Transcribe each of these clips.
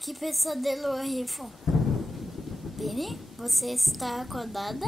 Que pesadelo horrível. Penny, você está acordada?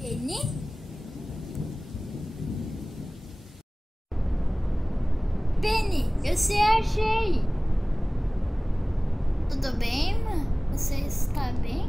Penny? Penny, eu se achei. Tudo bem, mãe? Você está bem?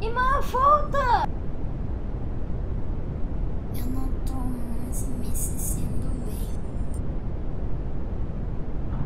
Irmã, volta!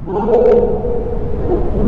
Oh,